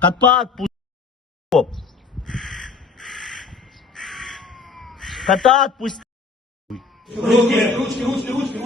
Кота отпусти. Кота отпусти.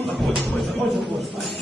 Паспорт в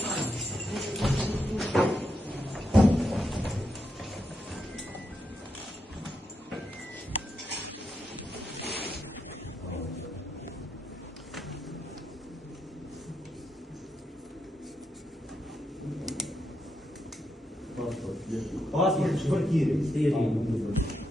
Posso? Posso? Por aqui.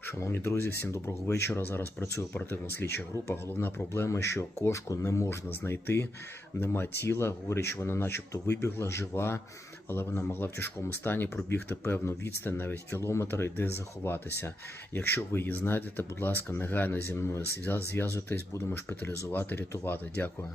Шановні друзі, всім доброго вечора. Зараз працює оперативна слідча група. Головна проблема, що кошку не можна знайти, нема тіла. Говорять, що вона, начебто, вибігла, жива, але вона могла в тяжкому стані пробігти певну відстань, навіть кілометр, і десь заховатися. Якщо ви її знайдете, будь ласка, негайно зі мною зв'я- зв'язуйтесь, будемо шпиталізувати, рятувати. Дякую.